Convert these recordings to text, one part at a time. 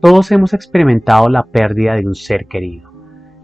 Todos hemos experimentado la pérdida de un ser querido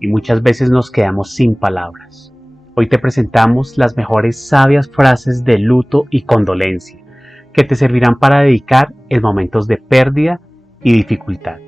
y muchas veces nos quedamos sin palabras. Hoy te presentamos las mejores sabias frases de luto y condolencia que te servirán para dedicar en momentos de pérdida y dificultad.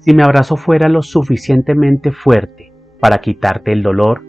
Si mi abrazo fuera lo suficientemente fuerte para quitarte el dolor,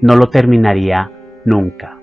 no lo terminaría nunca.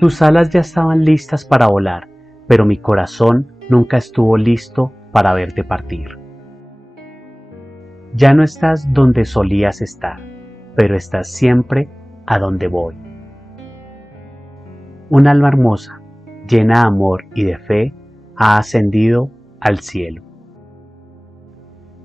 Tus alas ya estaban listas para volar, pero mi corazón nunca estuvo listo para verte partir. Ya no estás donde solías estar, pero estás siempre a donde voy. Un alma hermosa, llena de amor y de fe, ha ascendido al cielo.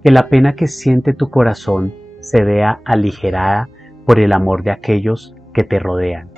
Que la pena que siente tu corazón se vea aligerada por el amor de aquellos que te rodean.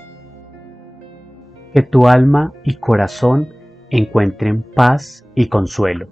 Que tu alma y corazón encuentren paz y consuelo.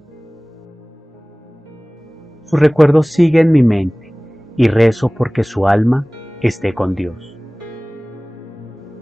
Su recuerdo sigue en mi mente y rezo porque su alma esté con Dios.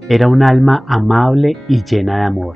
Era un alma amable y llena de amor,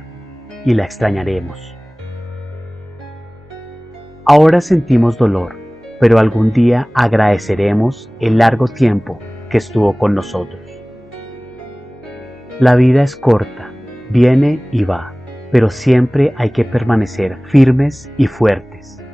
y la extrañaremos. Ahora sentimos dolor, pero algún día agradeceremos el largo tiempo que estuvo con nosotros. La vida es corta, viene y va, pero siempre hay que permanecer firmes y fuertes.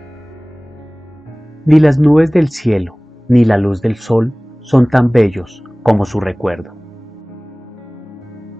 Ni las nubes del cielo, ni la luz del sol son tan bellos como su recuerdo.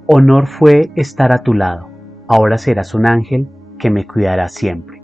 Honor fue estar a tu lado, ahora serás un ángel que me cuidará siempre.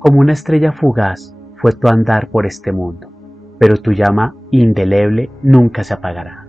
Como una estrella fugaz fue tu andar por este mundo, pero tu llama indeleble nunca se apagará.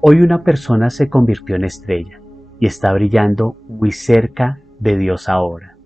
Hoy una persona se convirtió en estrella y está brillando muy cerca de Dios ahora.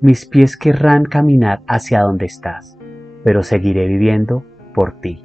Mis pies querrán caminar hacia donde estás, pero seguiré viviendo por ti.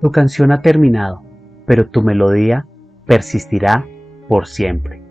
Tu canción ha terminado, pero tu melodía persistirá por siempre.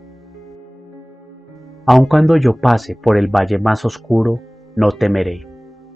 Aun cuando yo pase por el valle más oscuro, no temeré,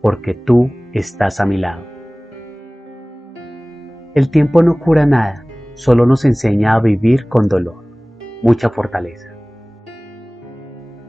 porque tú estás a mi lado. El tiempo no cura nada, solo nos enseña a vivir con dolor, mucha fortaleza.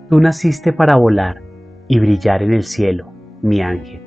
Tú naciste para volar y brillar en el cielo, mi ángel.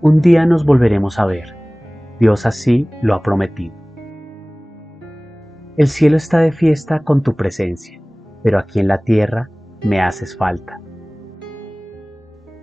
Un día nos volveremos a ver, Dios así lo ha prometido. El cielo está de fiesta con tu presencia pero aquí en la tierra me haces falta.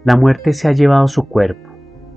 La muerte se ha llevado su cuerpo,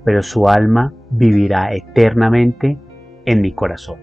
pero su alma vivirá eternamente en mi corazón.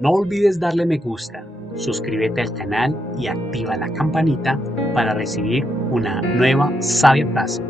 No olvides darle me gusta, suscríbete al canal y activa la campanita para recibir una nueva sabia frase.